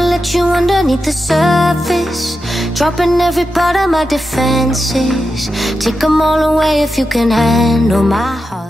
wanna let you underneath the surface. Dropping every part of my defenses. Take them all away if you can handle my heart.